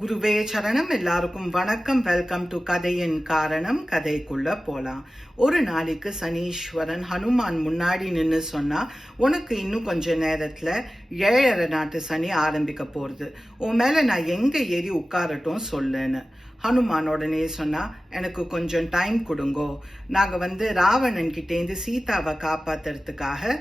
குருவே சரணம் எல்லாருக்கும் வணக்கம். வெல்கம் டு கதையின் காரணம் கதைக்குள்ள போலாம். ஒரு நாளைக்கு சனீஸ்வரன் ஹனுமான் முன்னாடி நின்று சொன்னா உனக்கு இன்னும் கொஞ்ச நேரத்துல ஏழரை நாட்டு சனி ஆரம்பிக்க போறது. உன் மேல நான் எங்க ஏறி உட்காரட்டும் சொல்லுன்னு. ஹனுமான் உடனே சொன்னா எனக்கு கொஞ்சம் டைம் கொடுங்கோ. நாங்க வந்து ராவணன் கிட்டேந்து சீதாவை காப்பாத்துறதுக்காக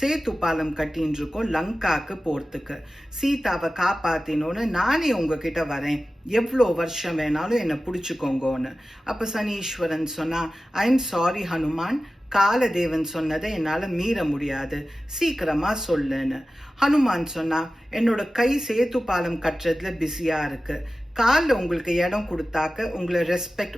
சேத்து பாலம் கட்டின்னு இருக்கோம் லங்காக்கு போறதுக்கு. சீதாவை காப்பாத்தினோன்னு நானே உங்ககிட்ட வரேன். எவ்வளோ வருஷம் வேணாலும் என்னை பிடிச்சிக்கோங்கோன்னு. அப்போ சனீஸ்வரன் சொன்னா I am sorry Hanuman. Kaladevan சொன்னதை என்னால மீற முடியாது. சீக்கிரமா சொல்லுன்னு. ஹனுமான் சொன்னா என்னோட கை சேத்து பாலம் கட்டுறதுல பிஸியா இருக்கு. காலில் உங்களுக்கு இடம் கொடுத்தாக்க உங்களை ரெஸ்பெக்ட்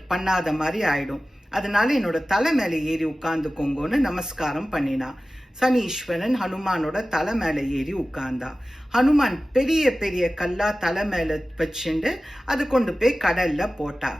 பண்ணாத மாதிரி ஆயிடும். அதனால என்னோட தலை மேலே ஏறி உட்காந்துக்கோங்கன்னு நமஸ்காரம் பண்ணினான் சனீஸ்வரன் ஹனுமானோட தலை மேலே ஏறி உட்கார்ந்தா. ஹனுமான் பெரிய பெரிய கல்லா தலை மேலே வச்சுண்டு அது கொண்டு போய் கடல்ல போட்டா.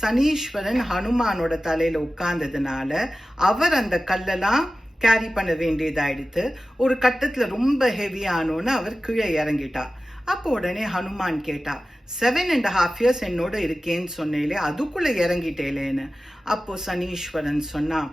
சனீஸ்வரன் ஹனுமானோட தலையில உட்கார்ந்ததுனால அவர் அந்த கல்லெல்லாம் கேரி பண்ண வேண்டியதாயிடுத்து ஒரு கட்டத்துல ரொம்ப ஹெவியானோன்னு அவர் கீழே இறங்கிட்டா. அப்போ உடனே ஹனுமான் கேட்டா செவன் அண்ட் ஹாஃப் இயர்ஸ் என்னோட இருக்கேன்னு சொன்னேலே அதுக்குள்ள இறங்கிட்டேலேன்னு. அப்போ சனீஸ்வரன் சொன்னான்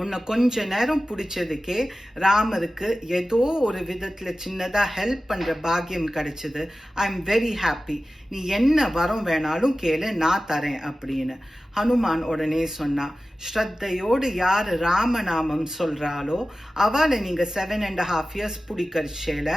உன்னை கொஞ்ச நேரம் பிடிச்சதுக்கே ராமருக்கு ஏதோ ஒரு விதத்தில் சின்னதாக ஹெல்ப் பண்ணுற பாக்கியம் கிடைச்சிது. ஐ எம் வெரி ஹாப்பி நீ என்ன வரம் வேணாலும் கேளு நான் தரேன் அப்படின்னு. ஹனுமான் உடனே சொன்னான் ஸ்ரத்தையோடு யார் ராமநாமம் சொல்கிறாளோ அவளை நீங்கள் செவன் அண்ட் ஹாஃப் இயர்ஸ் பிடிக்கிறச்சேல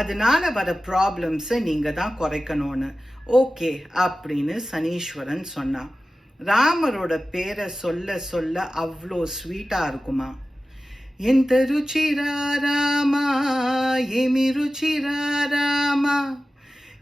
அதனால வர ப்ராப்ளம்ஸை நீங்கள் தான் குறைக்கணும்னு. ஓகே அப்படின்னு சனீஸ்வரன் சொன்னான். ராமரோட பேரை சொல்ல சொல்ல அவ்வளோ ஸ்வீட்டா இருக்குமா ఎంత రుచిరా రామా ఏమి రుచిరా రామా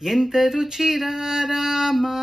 ఎంత రుచిరా రామా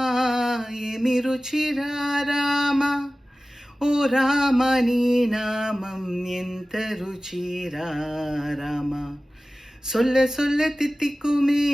ఏమి రుచిరా రామా ఓ రామ నీ నామం ఎంత రుచిరా రామా சொல்ல சொல்ல தித்திக்குமே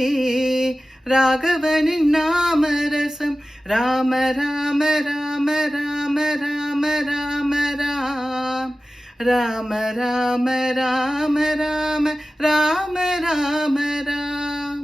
ராகவனின் நாமரசம் ராம ராம ராம ராம ராம ராம ராம் ராம ராம ராம ராம ராம ராம ராம்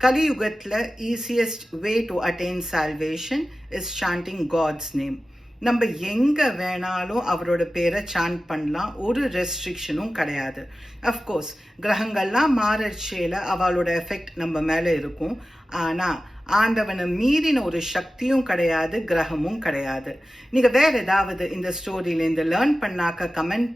கலியுகத்தில் easiest way to attain salvation is chanting God's name நம்ம எங்கே வேணாலும் அவரோட பேரை சாண்ட் பண்ணலாம் ஒரு ரெஸ்ட்ரிக்ஷனும் கிடையாது அஃப்கோர்ஸ் கிரகங்கள்லாம் மாறச்சேல அவளோட எஃபெக்ட் நம்ம மேலே இருக்கும் ஆனால் ஆண்டவனை மீறின ஒரு சக்தியும் கிடையாது கிரகமும் கிடையாது. நீங்கள் வேறு ஏதாவது இந்த ஸ்டோரியிலேருந்து லேர்ன் பண்ணாக்க கமெண்ட்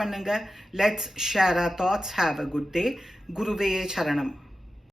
பண்ணுங்கள் let's share our thoughts have a good day குருவே சரணம்.